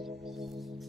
フフフ。